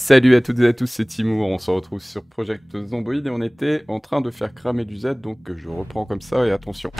Salut à toutes et à tous, c'est Timour, on se retrouve sur Project Zomboid et on était en train de faire cramer du Z, donc je reprends comme ça et attention.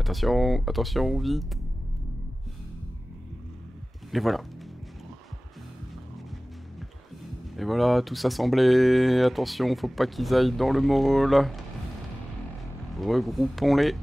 Attention, attention, vite. Et voilà. Et voilà, tout assemblé. Attention, faut pas qu'ils aillent dans le mall. Regroupons-les.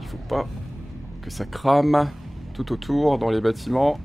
Il faut pas que ça crame tout autour dans les bâtiments.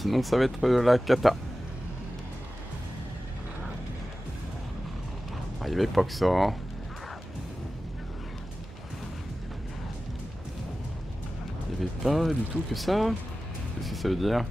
Sinon, ça va être la cata. Ah, il n'y avait pas que ça. Il n'y avait pas du tout que ça. Qu'est-ce que ça veut dire?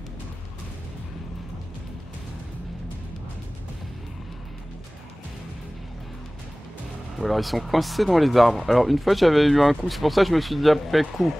Ou alors ils sont coincés dans les arbres. Alors une fois j'avais eu un coup, c'est pour ça que je me suis dit après coup.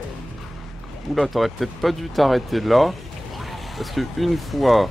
Oula, t'aurais peut-être pas dû t'arrêter là. Parce que une fois,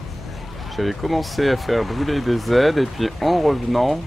j'avais commencé à faire brûler des aides et puis en revenant,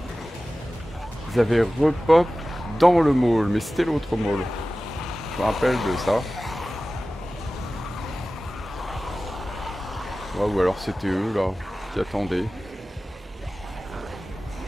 ils avaient repop dans le mall. Mais c'était l'autre mall. Je me rappelle de ça. ou alors c'était eux là qui attendaient.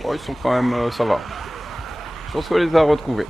Oh, ils sont quand même... Euh, ça va. Je pense qu'on les a retrouvés.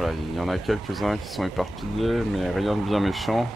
Voilà, il y en a quelques-uns qui sont éparpillés, mais rien de bien méchant.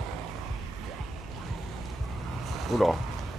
Oula,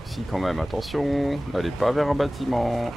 si quand même, attention, n'allez pas vers un bâtiment.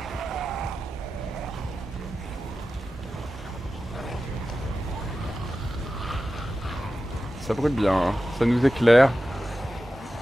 Ça brûle bien, hein. ça nous éclaire.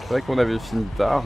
C'est vrai qu'on avait fini tard.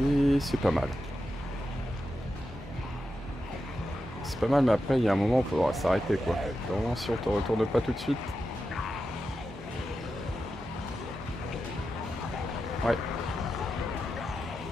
Et c'est pas mal. Pas mal, mais après, il y a un moment où il faudra s'arrêter, quoi. si on te retourne pas tout de suite. Ouais.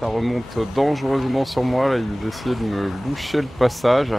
Ça remonte dangereusement sur moi, là. Ils essayaient de me boucher le passage.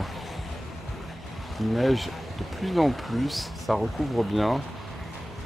Il neige de plus en plus, ça recouvre bien.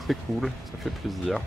C'est cool, ça fait plaisir.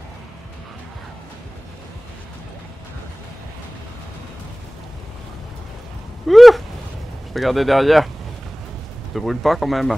Ouh Je regarder derrière. Ne brûle pas quand même.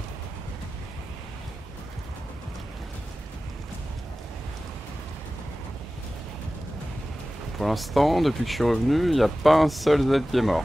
Pour l'instant, depuis que je suis revenu, il n'y a pas un seul Z qui est mort.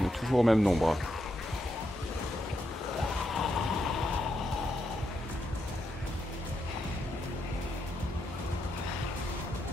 On est toujours au même nombre.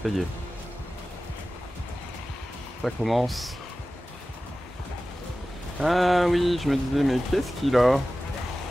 Ça y est. Ça commence. Ah oui, je me disais, mais qu'est-ce qu'il a?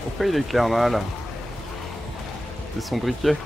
Pourquoi il éclaire mal C'est son briquet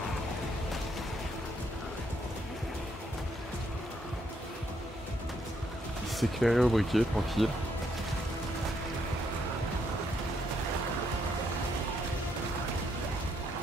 Il s'éclairait au briquet, tranquille.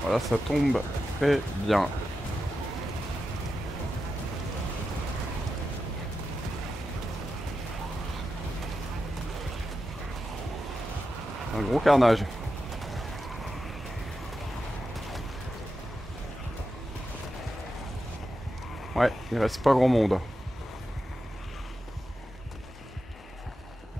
Voilà, ça tombe très bien. Un carnage. Ouais, il reste pas grand monde.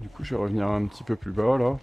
Du coup, je vais revenir un petit peu plus bas là.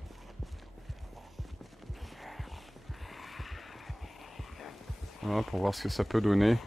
pour voir ce que ça peut donner.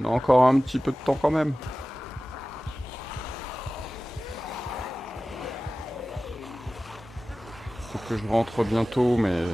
On a encore un petit peu de temps quand même. Que je rentre bientôt, mais...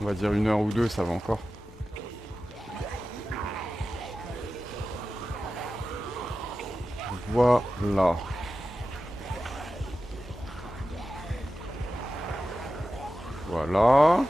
On va dire une heure ou deux, ça va encore. Voilà. Voilà.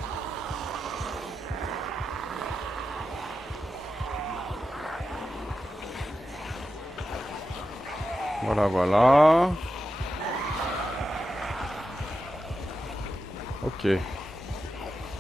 Voilà, voilà.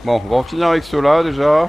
Bon, on va en finir avec cela déjà.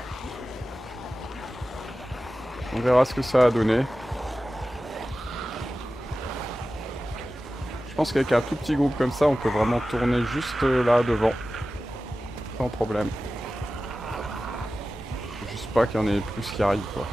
On verra ce que ça a donné. Je pense qu'avec un tout petit groupe comme ça, on peut vraiment tourner juste là devant. Sans problème. pas qu'il y en ait plus qui arrivent quoi.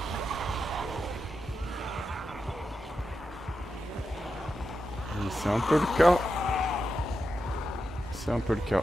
C'est un peu le cas. C'est un peu le cas.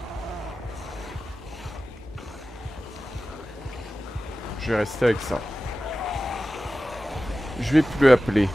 Je vais rester avec ça. Je vais plus appeler.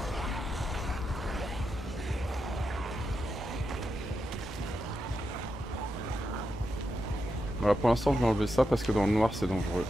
Voilà, pour l'instant, je vais enlever ça parce que dans le noir, c'est dangereux.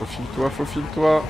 Faufile-toi, faufile-toi.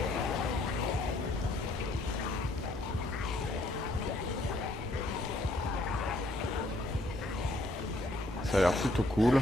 Ça a l'air plutôt cool.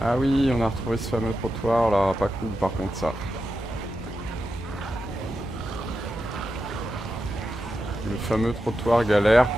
Ah oui, on a retrouvé ce fameux trottoir là, pas cool par contre ça. Le fameux trottoir galère.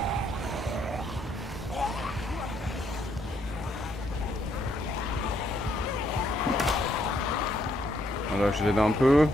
Voilà, je l'aide un peu.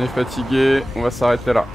On est fatigué, on va s'arrêter là.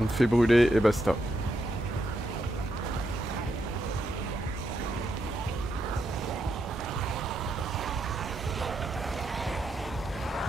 On fait brûler et basta.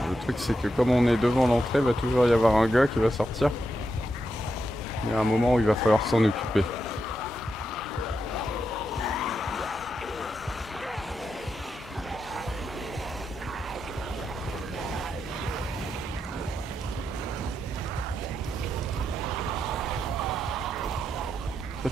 Le truc c'est que comme on est devant l'entrée, va toujours y avoir un gars qui va sortir. Il y a un moment où il va falloir s'en occuper.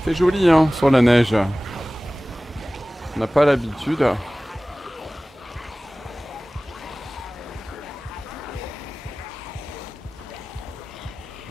Fait joli hein, sur la neige. On n'a pas l'habitude.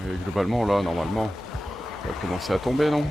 Et globalement là, normalement, ça va commencer à tomber, non?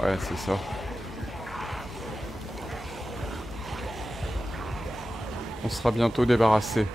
Ouais, c'est ça. On sera bientôt débarrassé.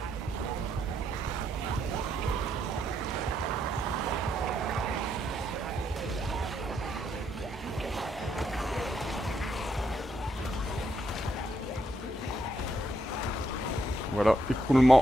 Voilà, Ils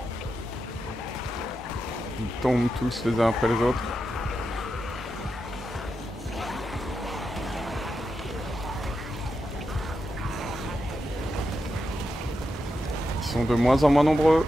tombent tous les uns après les autres. Ils sont de moins en moins nombreux.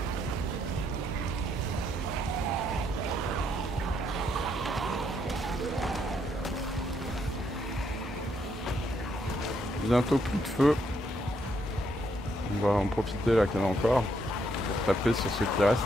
Bientôt plus de feu. On va en profiter là qu'il y en a encore taper sur ceux qui restent.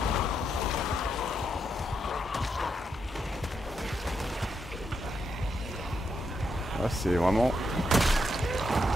Là c'est vraiment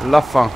la fin.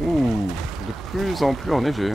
Ouh, de plus en plus enneigé.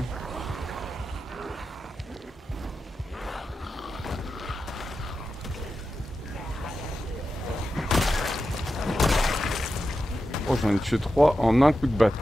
J'en ai tué 3 en un coup de batte.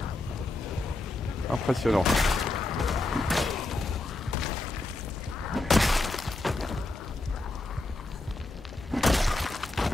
Impressionnant.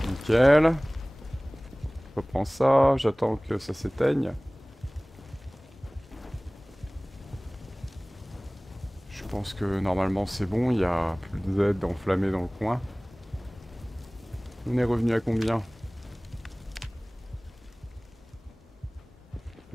Nickel. Je reprends ça, j'attends que ça s'éteigne. Je pense que normalement c'est bon, il y a plus de Z enflammé dans le coin. On est revenu à combien?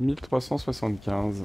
1375.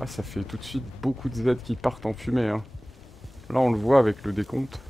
Ah, ça fait tout de suite beaucoup de Z qui partent en fumée. Hein. Là, on le voit avec le décompte.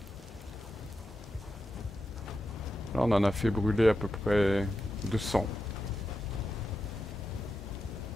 Là, on en a fait brûler à peu près 200.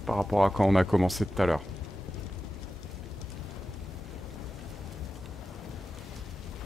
Par rapport à quand on a commencé tout à l'heure.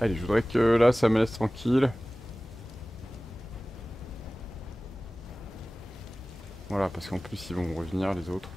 Allez, je voudrais que là, ça me laisse tranquille. Voilà, parce qu'en plus, ils vont revenir, les autres.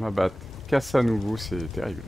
Ah bah, casse à nouveau, c'est terrible.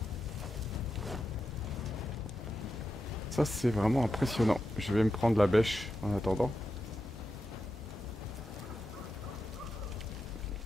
Ça, c'est vraiment impressionnant. Je vais me prendre la bêche en attendant.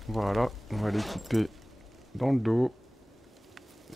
Voilà, on va l'équiper dans le dos.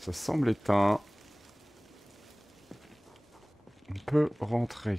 Ça semble éteint. On peut rentrer.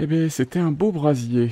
Eh bien, c'était un beau brasier.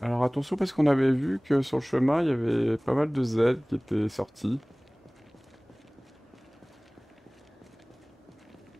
Alors attention parce qu'on avait vu que sur le chemin, il y avait pas mal de Z qui étaient sortis.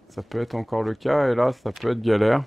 Ça peut être encore le cas, et là, ça peut être galère.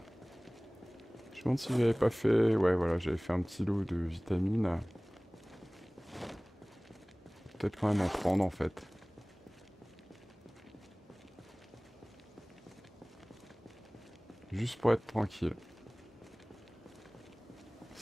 Je me demande si j'avais pas fait... Ouais, voilà, j'avais fait un petit lot de vitamines. Peut-être quand même en prendre, en fait. Juste pour être tranquille.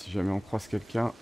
Si jamais on croise quelqu'un,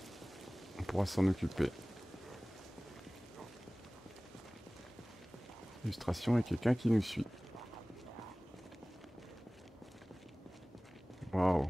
on pourra s'en occuper. Illustration et quelqu'un qui nous suit. Waouh.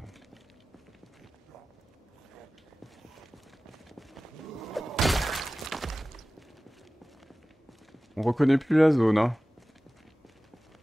On reconnaît plus la zone, hein.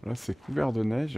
Là, c'est couvert de neige.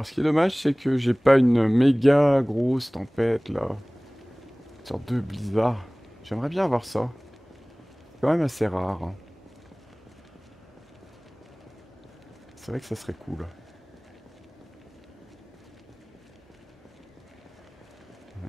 Alors ce qui est dommage, c'est que j'ai pas une méga grosse tempête là. Une sorte de blizzard. J'aimerais bien avoir ça. C'est quand même assez rare. Hein. C'est vrai que ça serait cool.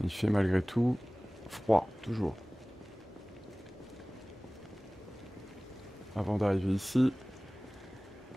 Il fait malgré tout froid, toujours. Avant d'arriver ici,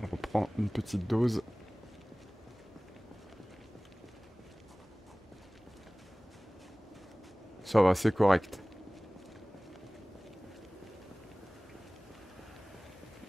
on reprend une petite dose. Ça va, c'est correct.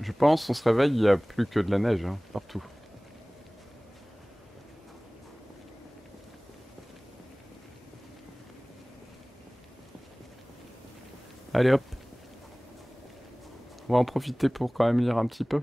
Je pense, on se réveille, il n'y a plus que de la neige, hein, partout. Allez hop. On va en profiter pour quand même lire un petit peu.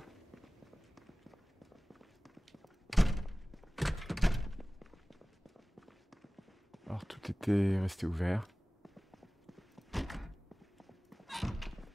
Alors tout était resté ouvert.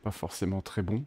Pas forcément très bon.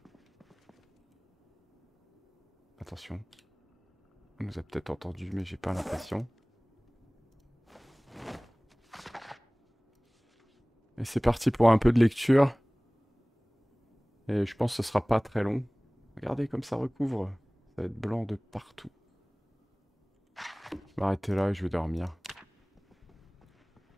Attention. On nous a peut-être entendu, mais j'ai pas l'impression. Et c'est parti pour un peu de lecture. Et je pense que ce sera pas très long. Regardez comme ça recouvre. Ça va être blanc de partout. Je vais arrêter là et je vais dormir.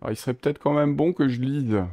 Alors il serait peut-être quand même bon que je lise.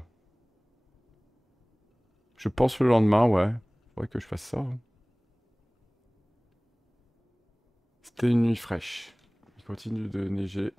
Je pense le lendemain, ouais. Faudrait que je fasse ça. Hein. C'était une nuit fraîche. Il continue de neiger.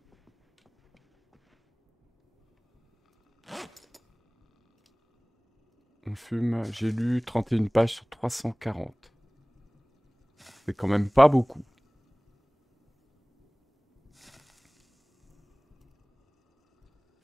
On fume. J'ai lu 31 pages sur 340. C'est quand même pas beaucoup.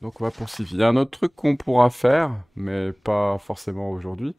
Donc on va poursuivre. Il y a un autre truc qu'on pourra faire, mais pas forcément aujourd'hui.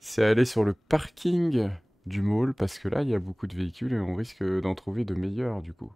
C'est aller sur le parking du mall, parce que là, il y a beaucoup de véhicules et on risque d'en trouver de meilleurs, du coup.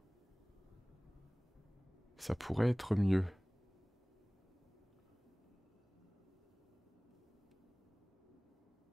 Ça pourrait être mieux.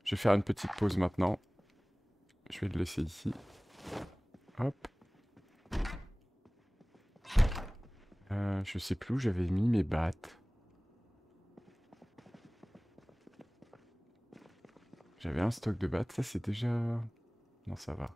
Je vais faire une petite pause maintenant. Je vais le laisser ici. Hop. Euh, je sais plus où j'avais mis mes battes. J'avais un stock de battes, ça c'est déjà... Non, ça va.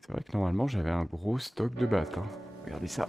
C'est vrai que normalement j'avais un gros stock de battes. Hein. Regardez ça.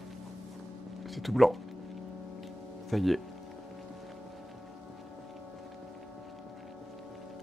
C'est tout blanc. Ça y est.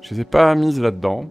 Je les ai pas mises là-dedans.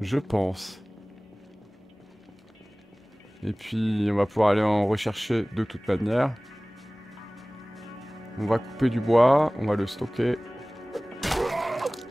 Je pense. Et puis on va pouvoir aller en rechercher de toute manière. On va couper du bois, on va le stocker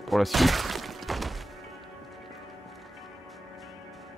pour la suite.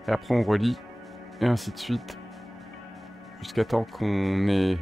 Et après on relie, et ainsi de suite. Jusqu'à temps qu'on ait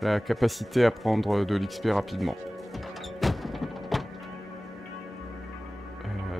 la capacité à prendre de l'XP rapidement.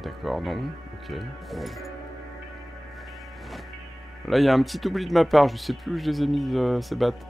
d'accord, non. Ok, bon. Là, il y a un petit oubli de ma part. Je sais plus où je les ai mis, euh, ces battes.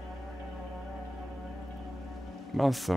Mince.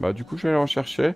Bah, du coup, je vais aller en chercher.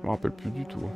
Je me rappelle plus du tout.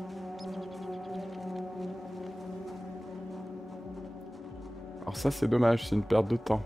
Alors ça, c'est dommage. C'est une perte de temps.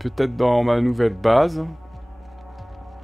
Peut-être dans ma nouvelle base.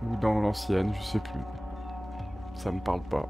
Ou dans l'ancienne, je ne sais plus. Ça me parle pas.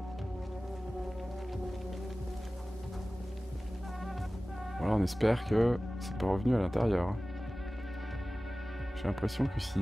On espère que c'est pas revenu à l'intérieur. J'ai l'impression que si.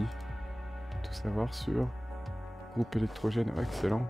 Tout savoir sur groupe électrogène, excellent.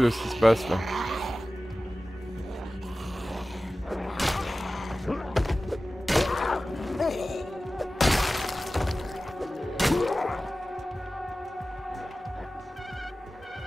De ce qui se passe là.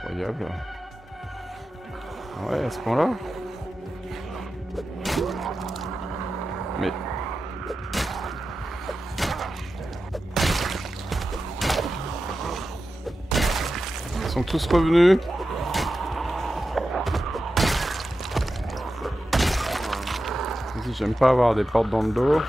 Incroyable. Ouais, à ce point-là Mais... Ils sont tous revenus J'aime pas avoir des portes dans le dos.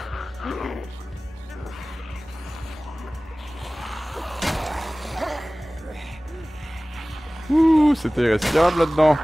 Ouh, c'était irrespirable là-dedans.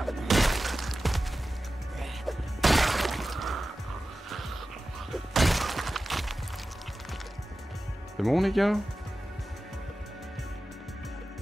C'est bon les gars?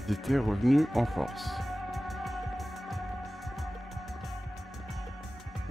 Ils étaient revenus en force.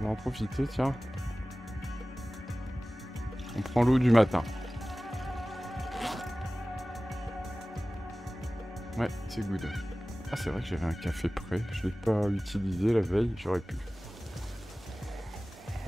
On va en profiter, tiens. On prend l'eau du matin. Ouais, c'est good. Ah, c'est vrai que j'avais un café prêt. Je l'ai pas utilisé la veille, j'aurais pu.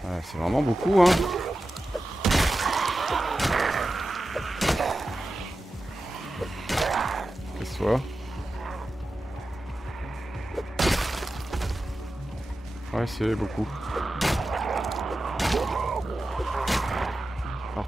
Ouais, c'est vraiment beaucoup, hein. Qu'est-ce que Ouais, c'est beaucoup.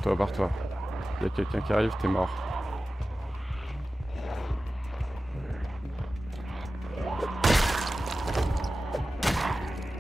Barre-toi, barre-toi. Il y a quelqu'un qui arrive, t'es mort.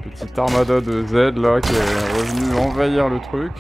Petite armada de Z là qui est revenu envahir le truc.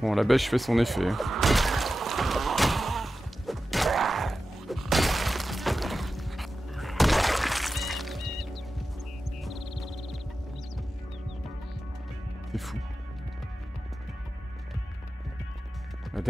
Bon, la bêche fait son effet.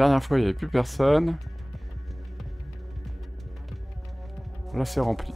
Dernière fois, il n'y avait plus personne. Là, c'est rempli.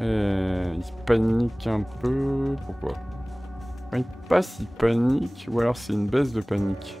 Et il panique un peu. Pourquoi? Il passe, il panique. Ou alors c'est une baisse de panique.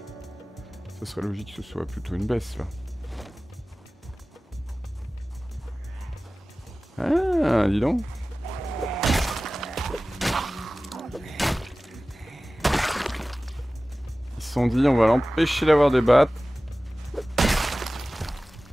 Ce serait logique que ce soit plutôt une baisse, là. Ah, dis donc. Ils se sont dit, on va l'empêcher d'avoir des battes.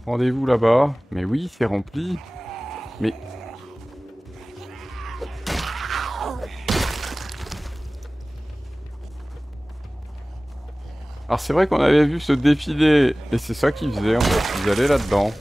Rendez-vous là-bas. Mais oui, c'est rempli. Mais... Alors c'est vrai qu'on avait vu ce défilé, et c'est ça qu'ils faisaient en fait, ils allaient là-dedans.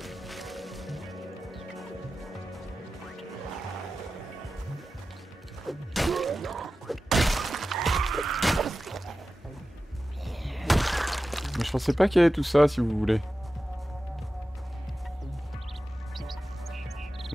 Mais je pensais pas qu'il y avait tout ça, si vous voulez.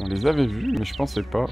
On les avait vus, mais je pensais pas.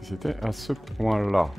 C'était à ce point-là.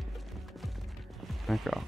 D'accord.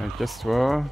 Allez, casse-toi.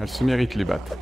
Elle se mérite les battes.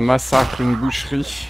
Massacre une boucherie.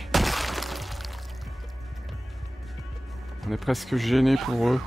On est presque gêné pour eux.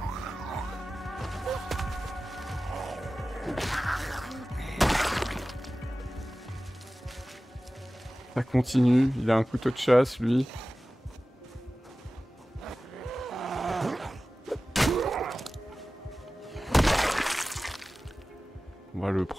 Ça continue, il a un couteau de chasse lui.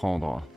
prendre. Il y a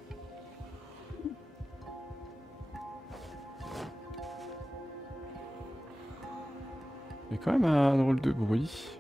quand même un drôle de bruit.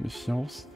Méfiance.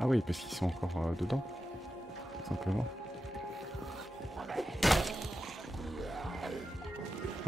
Ah oui, parce qu'ils sont encore euh, dedans. Tout simplement.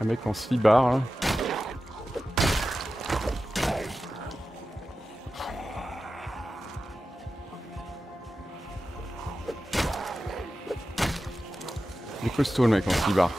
Un mec en slibard là. Il est costaud le mec en slibard.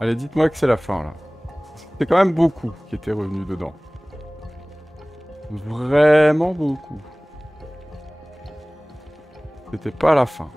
Allez, dites-moi que c'est la fin, là. C'est quand même beaucoup qui étaient revenus dedans. Vraiment beaucoup. C'était pas la fin.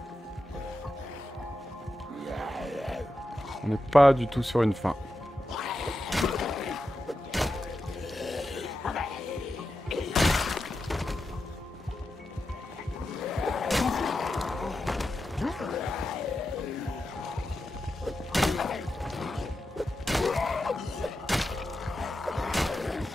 On n'est pas du tout sur une fin.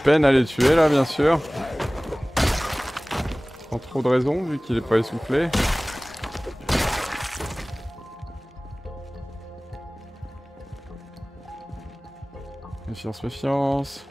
Peine à les tuer là bien sûr. Sans trop de raison vu qu'il est pas essoufflé. Méfiance, méfiance.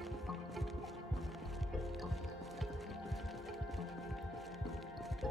Bon,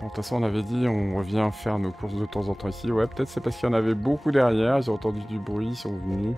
de toute façon, on avait dit on revient faire nos courses de temps en temps ici. Ouais, peut-être c'est parce qu'il y en avait beaucoup derrière. J'ai entendu du bruit, ils sont venus.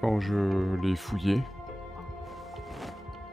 Quand je les fouillais.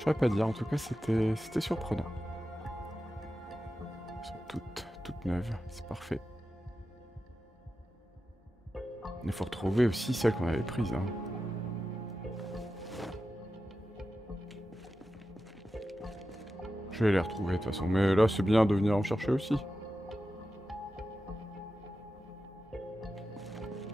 Je saurais pas dire, en tout cas c'était surprenant. Elles sont toutes, toutes neuves, c'est parfait. Il faut retrouver aussi celles qu'on avait prises. Hein. Je vais les retrouver de toute façon, mais là c'est bien de venir en chercher aussi.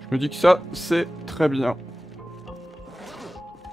Je me dis que ça, c'est très bien.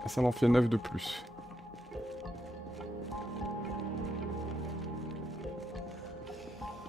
Ça m'en fait 9 de plus.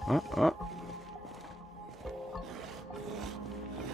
Ah, ah.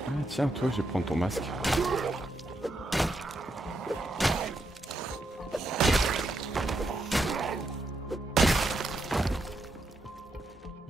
Ah tiens, toi, je vais prendre ton masque.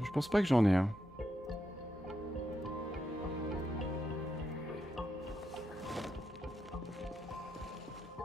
Je pense pas que j'en ai un.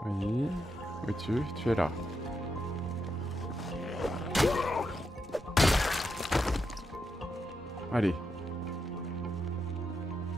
Oui. Es-tu Tu es là. Allez.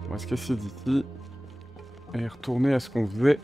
On va se casser d'ici. Et retourner à ce qu'on faisait.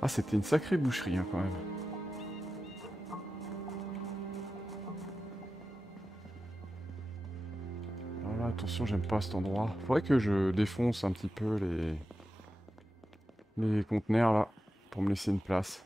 Ah, c'était une sacrée boucherie, hein, quand même. Alors là, attention, j'aime pas cet endroit. Faudrait que je défonce un petit peu les... Les conteneurs, là, pour me laisser une place.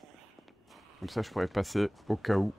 Comme ça, je pourrais passer au cas où.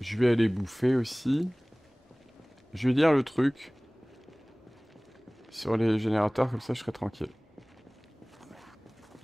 Je vais aller bouffer aussi. Je vais dire le truc. Sur les générateurs, comme ça, je serai tranquille.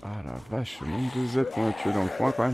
Ah la vache, le nombre de Z qu'on a tué dans le coin, quand même.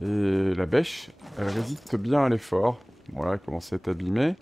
Et la bêche, elle résiste bien à l'effort. Bon là, elle commence à être abîmée.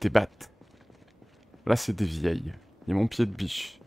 Qu'avais-tu fait de tes battes Là, c'est des vieilles. A mon pied de biche.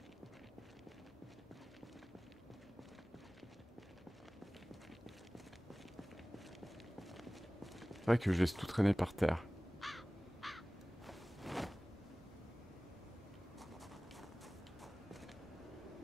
C'est vrai que je laisse tout traîner par terre.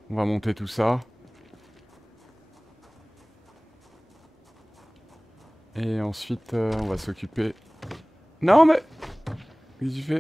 On va monter tout ça. Et ensuite, euh, on va s'occuper... Non, mais... Qu'est-ce que tu fais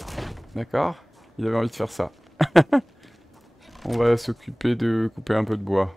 D'accord. Il avait envie de faire ça. On va s'occuper de couper un peu de bois.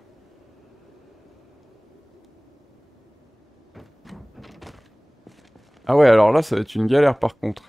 Ah ouais, alors là, ça va être une galère par contre.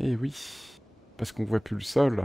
Eh oui. Parce qu'on voit plus le sol.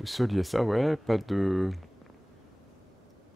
Le sol, il y a ça, ouais. Pas de...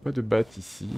Pas de batte ici?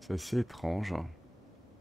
C'est assez étrange.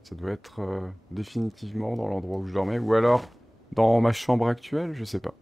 Ça doit être euh, définitivement dans l'endroit où je dormais. Ou alors dans ma chambre actuelle, je sais pas.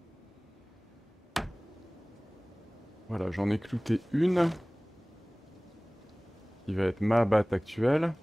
Voilà, j'en ai clouté une. Qui va être ma batte actuelle.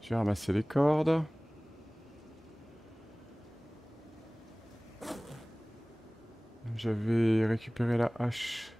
Je vais ramasser les cordes. J'avais récupéré la hache.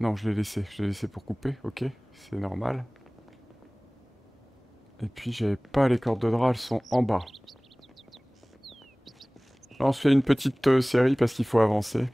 Non, je l'ai laissé. Je l'ai laissé pour couper. Ok, c'est normal. Et puis, j'avais pas les cordes de drap. Elles sont en bas. Là, on se fait une petite euh, série parce qu'il faut avancer.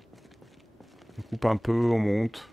On coupe un peu, on monte.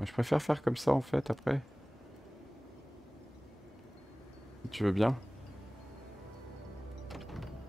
Je préfère faire comme ça, en fait, après. Si tu veux bien.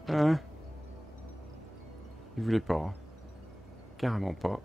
Hein Il voulait pas. Hein. Carrément pas.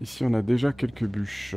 Ici, on a déjà quelques bûches.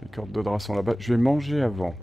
Les cordes de drap sont là-bas. Je vais manger avant.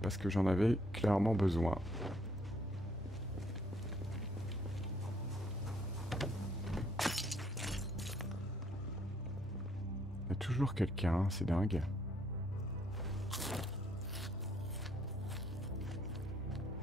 Parce que j'en avais clairement besoin. Il y a toujours quelqu'un, c'est dingue.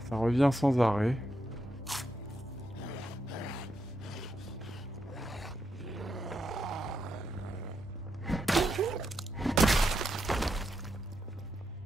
Ça revient sans arrêt.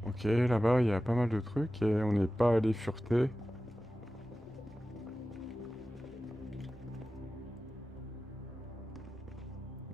Ok, là-bas il y a pas mal de trucs et on n'est pas allé fureter.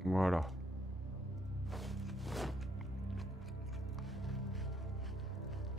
Voilà.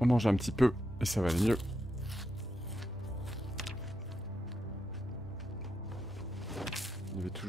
On mange un petit peu et ça va aller mieux.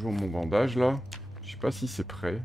Mon bandage là. Je sais pas si c'est prêt.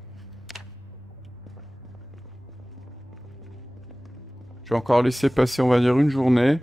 Je vais encore laisser passer, on va dire, une journée.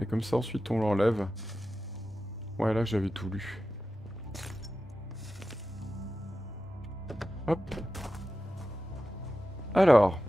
Et comme ça, ensuite, on l'enlève. Ouais, là, j'avais tout lu. Hop. Alors.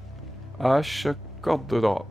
H, corde de drap.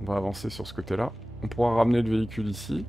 On va avancer sur ce côté-là. On pourra ramener le véhicule ici.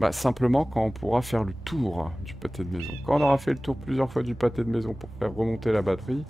Bah simplement quand on pourra faire le tour du pâté de maison. Quand on aura fait le tour plusieurs fois du pâté de maison pour faire remonter la batterie.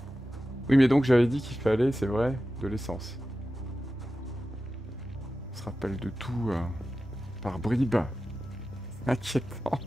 Oui mais donc j'avais dit qu'il fallait, c'est vrai, de l'essence. On se rappelle de tout euh, par bribes. Inquiétant.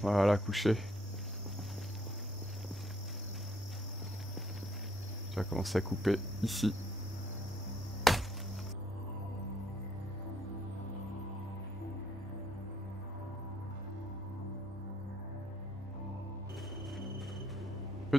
voilà, couché. Tu vas commencer à couper ici.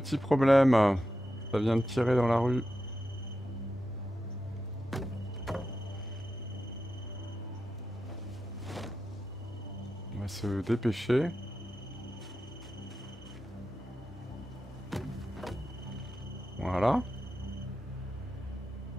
Petit problème. Ça vient de tirer dans la rue. On va se dépêcher. Voilà.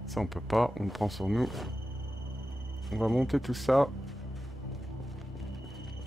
Ça on peut pas, on le prend sur nous. On va monter tout ça.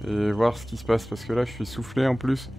Et voir ce qui se passe parce que là je suis soufflé en plus.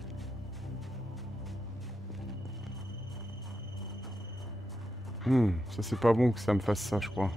Hmm, ça c'est pas bon que ça me fasse ça, je crois.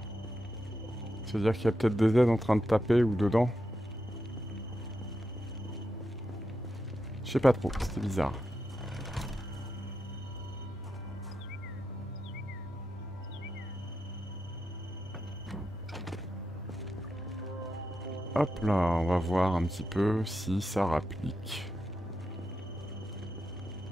C'est-à-dire qu'il y a peut-être des aides en train de taper ou dedans. Je sais pas trop, c'était bizarre. Hop là, on va voir un petit peu si ça rapplique.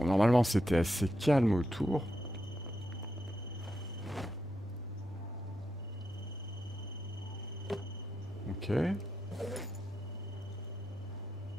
normalement c'était assez calme autour.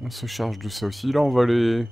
On se charge de ça aussi. Là, on va aller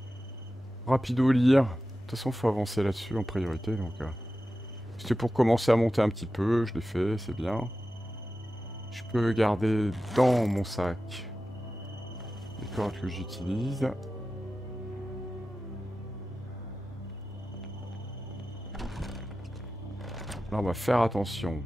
rapido lire. De toute façon, faut avancer là-dessus en priorité. Donc, euh, C'était pour commencer à monter un petit peu. Je l'ai fait, c'est bien. Je peux garder dans mon sac les cordes que j'utilise. Là, on va faire attention.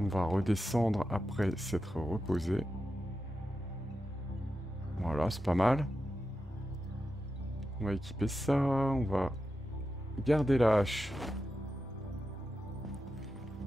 On va redescendre après s'être reposé. Voilà, c'est pas mal. On va équiper ça, on va garder la hache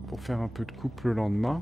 pour faire un peu de coupe le lendemain.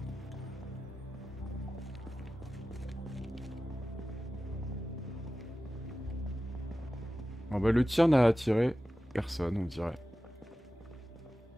Ah bah le tir n'a attiré personne, on dirait.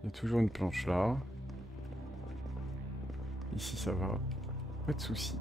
Il y a toujours une planche là. Ici ça va. Pas de soucis.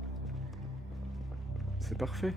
C'est parfait.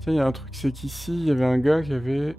Tiens, il y a un truc, c'est qu'ici, il y avait un gars qui avait...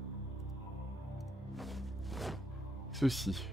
Ceci.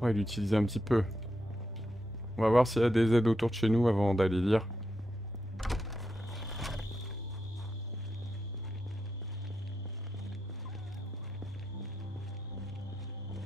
On va l'utiliser un petit peu. On va voir s'il y a des aides autour de chez nous avant d'aller lire.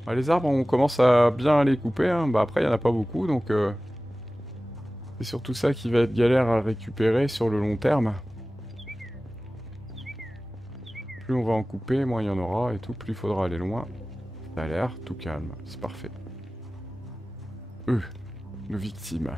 Bah, les arbres, on commence à bien les couper. Hein. Bah, après, il n'y en a pas beaucoup, donc... Euh, c'est surtout ça qui va être galère à récupérer sur le long terme. Plus on va en couper, moins il y en aura et tout, plus il faudra aller loin. Ça a l'air tout calme, c'est parfait. Eux, nos victimes.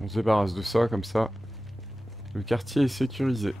On se débarrasse de ça, comme ça. Le quartier est sécurisé.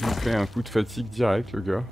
Il fait un coup de fatigue direct, le gars.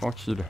Tranquille.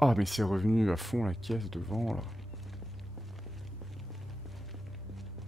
Ah, mais c'est revenu à fond la caisse devant, là.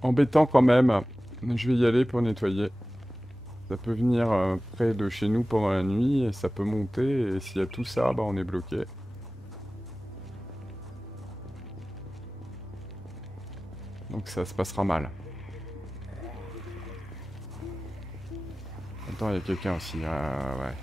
Embêtant quand même. Je vais y aller pour nettoyer. Ça peut venir euh, près de chez nous pendant la nuit et ça peut monter. Et s'il y a tout ça, bah on est bloqué. Ça se passera mal. Attends, il y a quelqu'un aussi. Ah, ouais.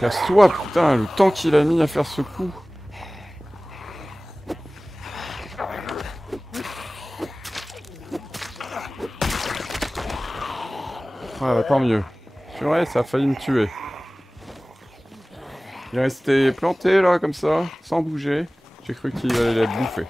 Casse-toi, putain, le temps qu'il a mis à faire ce coup. Ouais, bah, tant mieux. vrai, ça a failli me tuer. Il est resté planté là, comme ça, sans bouger. J'ai cru qu'il allait être bouffé.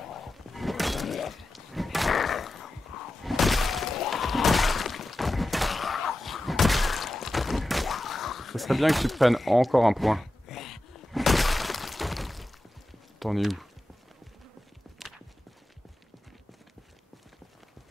Ce serait bien que tu prennes encore un point. T'en es où?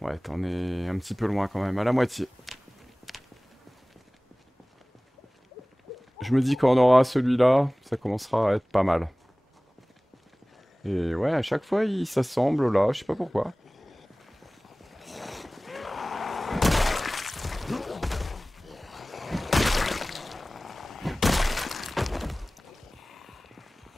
Ouais, t'en es un petit peu loin quand même, à la moitié. Je me dis qu'on aura celui-là, ça commencera à être pas mal. Et ouais, à chaque fois, il s'assemble là, je sais pas pourquoi.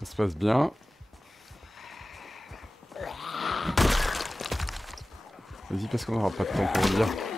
Ça se passe bien. Vas-y parce qu'on n'aura pas de temps pour lire.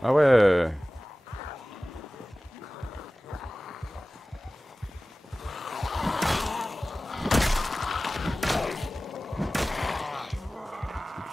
Ah ouais.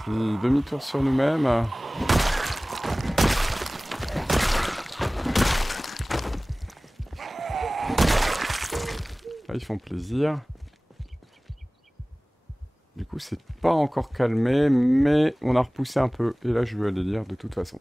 Demi-tour sur nous-mêmes. Ah, ils font plaisir c'est pas encore calmé, mais on a repoussé un peu. Et là, je veux aller lire de toute façon.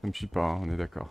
Ça ne suit pas, hein, on est d'accord.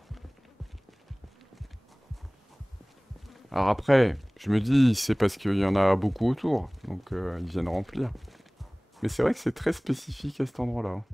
Alors après, je me dis, c'est parce qu'il y en a beaucoup autour. Donc, euh, ils viennent remplir. Mais c'est vrai que c'est très spécifique à cet endroit-là. Hein.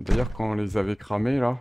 D'ailleurs, quand on les avait cramés, là...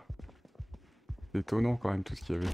C'est étonnant quand même, tout ce qu'il y avait.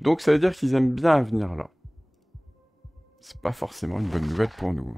Donc ça veut dire qu'ils aiment bien venir là. C'est pas forcément une bonne nouvelle pour nous.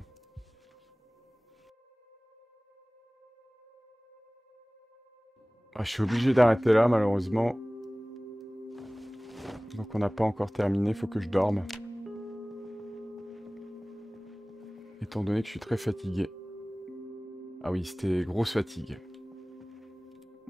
Ah, je suis obligé d'arrêter là malheureusement. Donc on n'a pas encore terminé, faut que je dorme. Étant donné que je suis très fatigué. Ah oui, c'était grosse fatigue.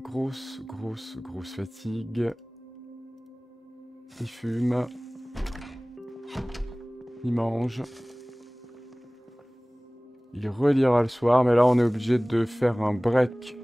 Grosse, grosse, grosse fatigue. Il fume. Il mange. Il relira le soir, mais là on est obligé de faire un break.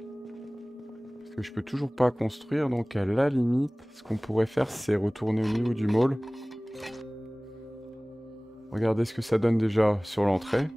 Parce que je peux toujours pas construire, donc à la limite, ce qu'on pourrait faire c'est retourner au niveau du mall. Regardez ce que ça donne déjà sur l'entrée.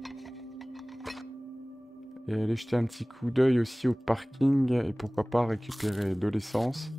Et aller jeter un petit coup d'œil aussi au parking et pourquoi pas récupérer de l'essence.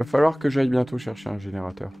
Va falloir que j'aille bientôt chercher un générateur.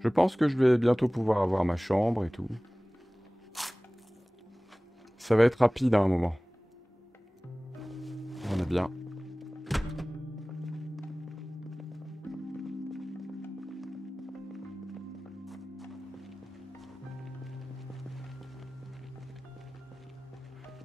Je pense que je vais bientôt pouvoir avoir ma chambre et tout. Ça va être rapide à un moment. On est bien.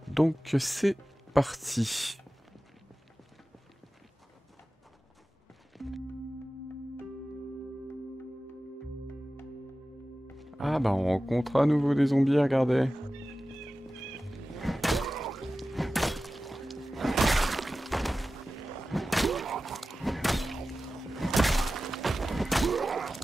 Donc c'est parti. Ah bah on rencontre à nouveau des zombies, regardez.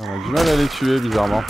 On a du mal à les tuer bizarrement.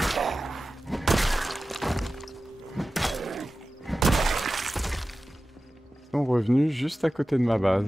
Ils sont revenus juste à côté de ma base.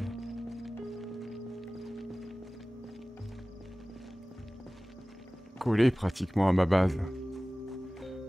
Collé pratiquement à ma base.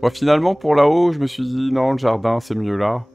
Finalement, pour là-haut, je me suis dit, non, le jardin, c'est mieux là.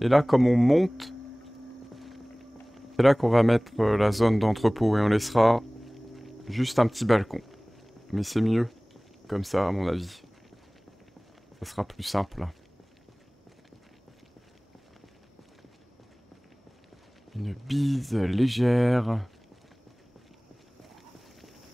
Et là, comme on monte, c'est là qu'on va mettre euh, la zone d'entrepôt et on laissera juste un petit balcon. Mais c'est mieux, comme ça, à mon avis. Ça sera plus simple. Une bise légère.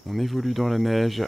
On évolue dans la neige.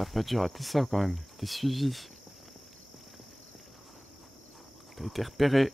Ça pas dû rater ça quand même. T'es suivi. T'as été repéré.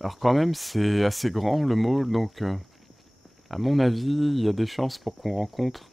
Alors quand même, c'est assez grand le mall, donc euh, à mon avis, il y a des chances pour qu'on rencontre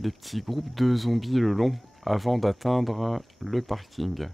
des petits groupes de zombies le long avant d'atteindre le parking.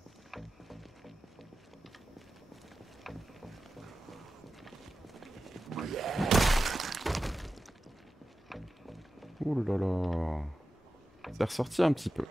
C'est ressorti un petit peu.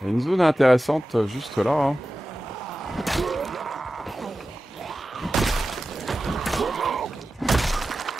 Il y a une zone intéressante juste là. Hein.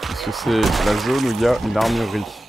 Parce que c'est la zone où il y a une armurerie.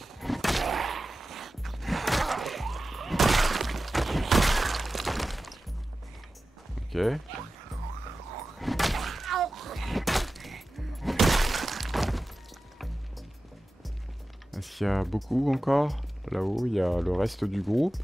Est-ce qu'il y a beaucoup encore Là-haut, il y a le reste du groupe.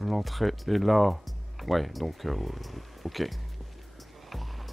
L'entrée est là. Ouais, donc, euh, ok.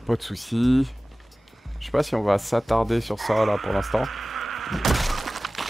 Pas de soucis. Je sais pas si on va s'attarder sur ça, là, pour l'instant.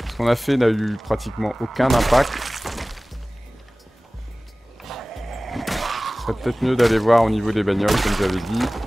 Ce qu'on a fait n'a eu pratiquement aucun impact. Ce serait peut-être mieux d'aller voir au niveau des bagnoles, comme j'avais dit.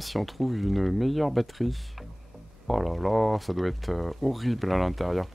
Si on trouve une meilleure batterie. Oh là là, ça doit être euh, horrible à l'intérieur.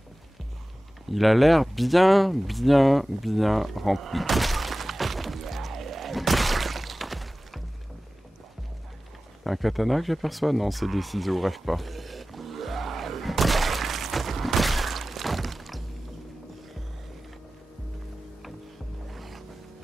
Il a l'air bien, bien, bien rempli. Un katana que j'aperçois? Non, c'est des ciseaux, rêve pas.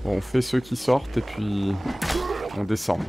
Bon, on fait ceux qui sortent et puis on descend.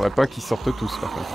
Faudrait pas qu'ils sortent tous par contre.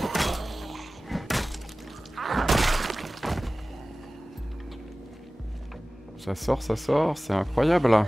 Ça sort, ça sort, c'est incroyable là.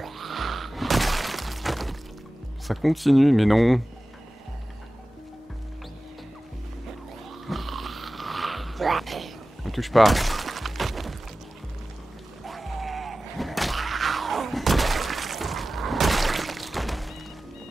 Ça continue, mais non. Ne touche pas.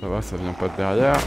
va, ça vient pas de derrière.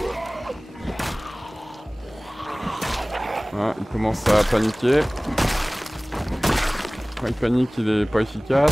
Ah, il commence à paniquer. Quand il panique, il est pas efficace.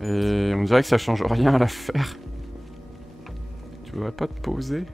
Et on dirait que ça change rien à l'affaire. Tu voudrais pas te poser?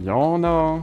Il y en a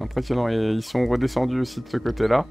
Impressionnant. Et ils sont redescendus aussi de ce côté-là.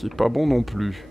Qui est pas bon non plus.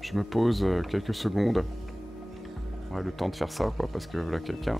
Je me pose euh, quelques secondes. Ouais, le temps de faire ça, quoi, parce que là, quelqu'un...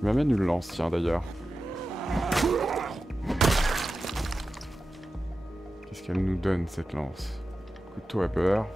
Il m'amène une lance, tiens, d'ailleurs. Qu'est-ce qu'elle nous donne, cette lance? Couteau à beurre.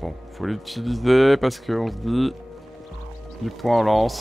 Bon, faut l'utiliser parce qu'on se dit... Du point en lance.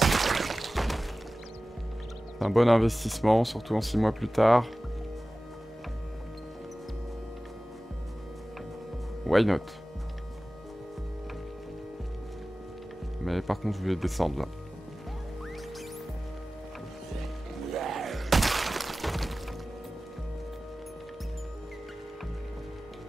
C'est un bon investissement, surtout en 6 mois plus tard. Why not? Mais par contre, je vais descendre là.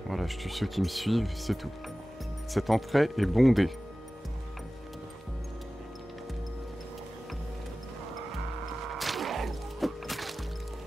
Voilà, je tue ceux qui me suivent, c'est tout. Cette entrée est bondée.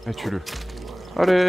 Et tue-le. Allez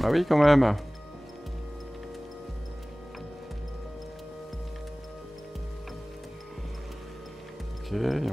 Bah oui, quand même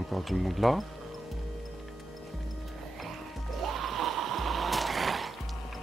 encore du monde là.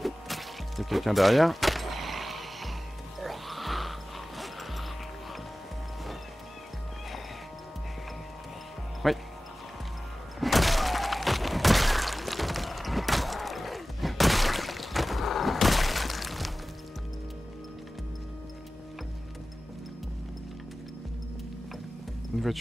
Il y a quelqu'un derrière.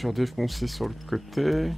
Voiture défoncée sur le côté.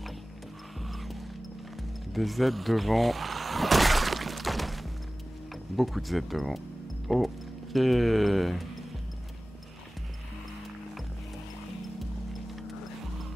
Des aides devant. Beaucoup de Z devant. Ok. De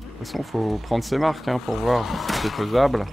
toute façon, faut prendre ses marques hein, pour voir si c'est faisable.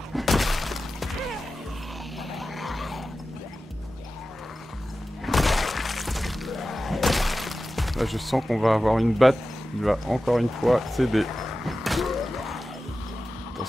Là, je sens qu'on va avoir une batte il va encore une fois céder.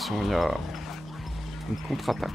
Il y a une contre-attaque.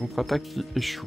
Contre-attaque qui échoue.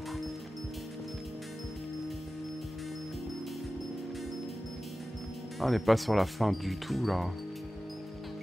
Ah, on n'est pas sur la fin du tout là.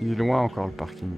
Il est loin encore le parking.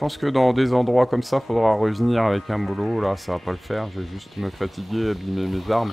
Pense que dans des endroits comme ça, faudra revenir avec un boulot. Là, ça va pas le faire. Je vais juste me fatiguer, abîmer mes armes.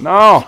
Non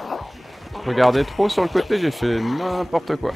Regardez trop sur le côté, j'ai fait n'importe quoi.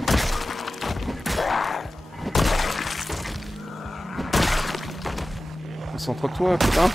Concentre-toi, putain.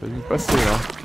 T'as vu passer, là.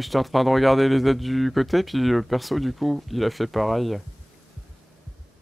J'étais en train de regarder les aides du côté, puis le perso, du coup, il a fait pareil.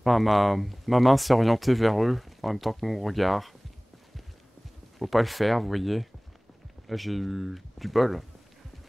Enfin, ma, ma main s'est orientée vers eux, en même temps que mon regard. Faut pas le faire, vous voyez. Là, j'ai eu du bol.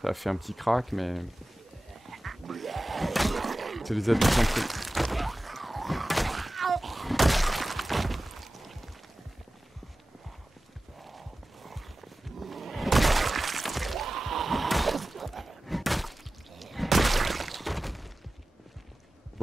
Ça a fait un petit crack, mais... C'est les habits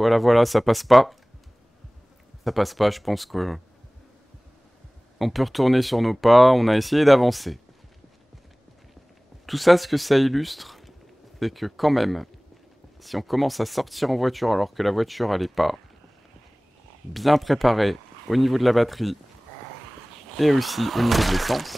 Voilà, voilà, ça passe pas. Ça passe pas, je pense que... On peut retourner sur nos pas, on a essayé d'avancer. Tout ça, ce que ça illustre, c'est que quand même, si on commence à sortir en voiture alors que la voiture, elle est pas bien préparée au niveau de la batterie et aussi au niveau de l'essence,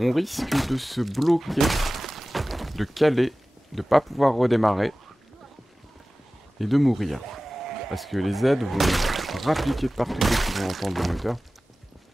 on risque de se bloquer, de caler, de pas pouvoir redémarrer et de mourir. Parce que les aides vont rappliquer de partout dès qu'ils vont entendre le moteur.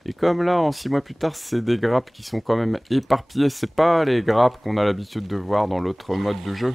Et comme là, en 6 mois plus tard, c'est des grappes qui sont quand même éparpillées. C'est pas les grappes qu'on a l'habitude de voir dans l'autre mode de jeu.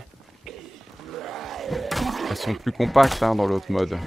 Elles sont plus compactes hein, dans l'autre mode.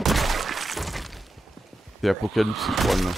C'est Apocalypse One.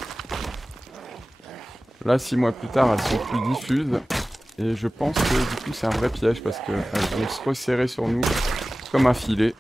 Là, 6 mois plus tard, elles sont plus diffuses. Et je pense que du coup, c'est un vrai piège parce qu'elles vont se resserrer sur nous comme un filet.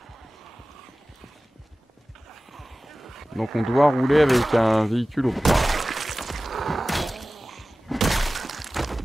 Donc on doit rouler avec un véhicule au point.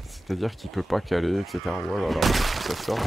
C'est-à-dire qu'il peut pas caler, etc. Voilà, ça sort.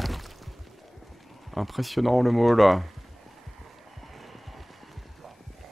Impressionnant le mot là.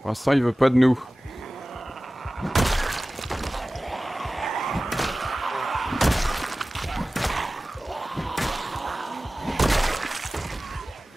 Pour l'instant, il veut pas de nous.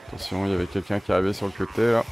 Attention, il y avait quelqu'un qui arrivait sur le côté là.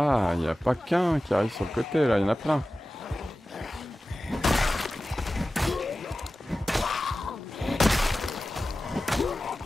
Ah, il n'y a pas qu'un qui arrive sur le côté, là, il y en a plein.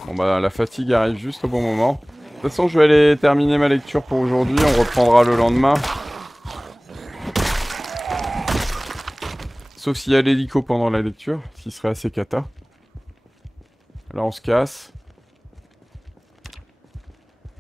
Bon bah la fatigue arrive juste au bon moment. De toute façon je vais aller terminer ma lecture pour aujourd'hui, on reprendra le lendemain. Sauf s'il y a l'hélico pendant la lecture, ce qui serait assez cata. Là on se casse.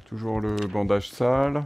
Toujours le bandage sale.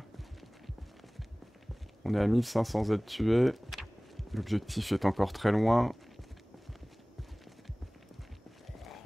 On est à 1500 Z tués. L'objectif est encore très loin.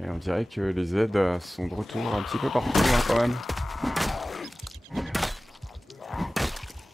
Et on dirait que les aides sont de retour un petit peu partout hein, quand même.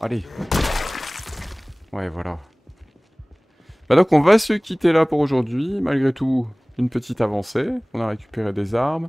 Allez. Ouais, voilà. Bah donc on va se quitter là pour aujourd'hui. Malgré tout, une petite avancée. On a récupéré des armes.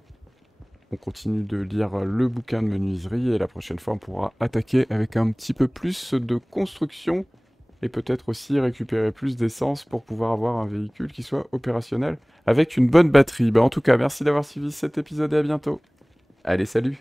On continue de lire le bouquin de menuiserie et la prochaine fois on pourra attaquer avec un petit peu plus de construction et peut-être aussi récupérer plus d'essence pour pouvoir avoir un véhicule qui soit opérationnel avec une bonne batterie. Bah en tout cas, merci d'avoir suivi cet épisode et à bientôt. Allez, salut